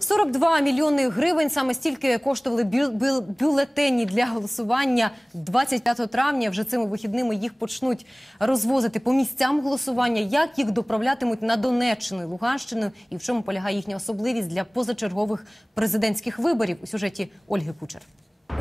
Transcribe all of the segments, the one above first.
42 мільйони гривень. Саме стільки коштували бю- бю- бюлетені для голосування 25 травня. Вже цими вихідними їх почнуть розвозити по місцям голосування. Як їх доправлятимуть на Донеччину і Луганщину, і в чому полягає їхня особливість для позачергових президентських виборів у сюжеті Ольги Кучер.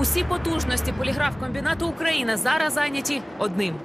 Усі потужності поліграф-комбінату Україна зараз зайняті одним.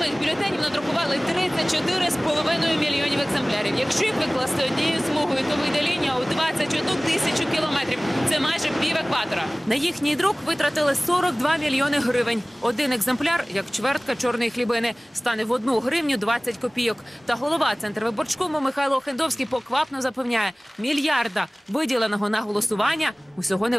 Самих бюлетенів надрукували 34,5 мільйонів екземплярів. Якщо викласти однією смугою, то вийде лінія у 21 тисячу кілометрів. Це майже екватора. На їхній друк витратили 42 мільйони гривень. Один екземпляр, як чвертка чорної хлібини, стане в одну гривню 20 копійок. Та голова Центрвиборчкому Михайло Хендовський поквапно запевняє, мільярда виділеного на голосування усього не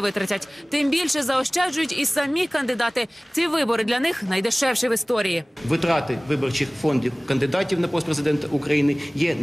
витратять. Тим більше заощаджують і самі кандидати. Ці вибори для них найдешевші в історії. Витрати виборчих фондів кандидатів на пост президента України є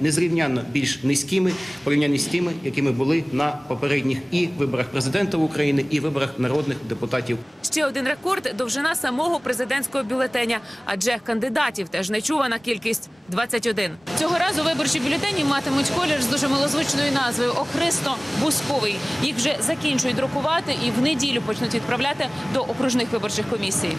незрівнянно більш низькими порівняно з тими, якими були на попередніх і виборах президента України, і виборах народних депутатів Ще один рекорд довжина самого президентського бюлетеня, адже кандидатів теж нечувана кількість 21. Цього разу виборчі бюлетені матимуть колір з дуже милозвучною назвою Охристо Бусковий. Їх вже закінчують друкувати і в неділю почнуть відправляти до окружних виборчих комісій.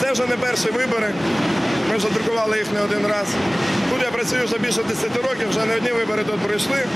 Це вже не перші вибори. Ми вже друкували їх не один раз. Тут я працюю вже більше 10 років, вже не одні вибори тут пройшли,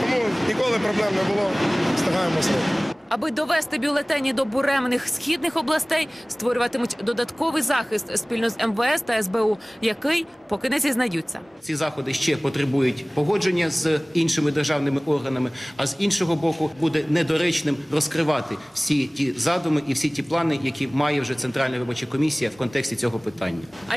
тому ніколи проблем не було. Встигаємо слухати. Аби довести бюлетені до буремних східних областей, створюватимуть додатковий захист спільно з МВС та СБУ, який поки не зізнаються. Ці заходи ще потребують погодження з іншими державними органами. А з іншого боку, буде недоречним розкривати всі ті задуми і всі ті плани, які має вже центральна виборча комісія в контексті цього питання. А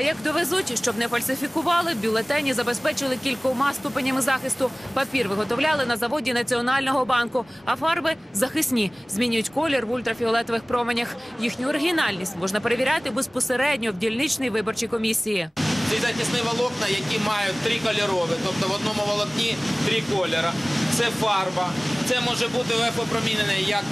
як довезуть, щоб не фальсифікували, бюлетені забезпечили кількома ступенями захисту. Папір виготовляли на заводі Національного банку, а фарби захисні, змінюють колір в ультрафіолетових променях. Їхню оригінальність можна перевіряти безпосередньо в дільничній виборчій комісії. Ці захисні волокна, які мають три кольорові, тобто в одному волокні три кольора. Це фарба. Це може бути ОФ-опромінений як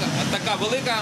така велика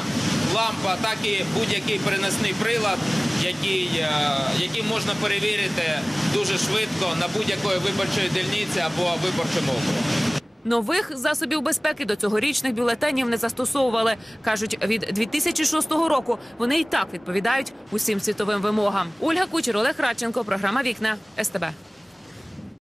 лампа, так і будь-який переносний прилад, який, е, який можна перевірити дуже швидко на будь-якої виборчої дільниці або виборчому округу. Нових засобів безпеки до цьогорічних бюлетенів не застосовували. кажуть, від 2006 року вони і так відповідають усім світовим вимогам. Ольга Кучер, Олег Радченко, програма Вікна СТБ.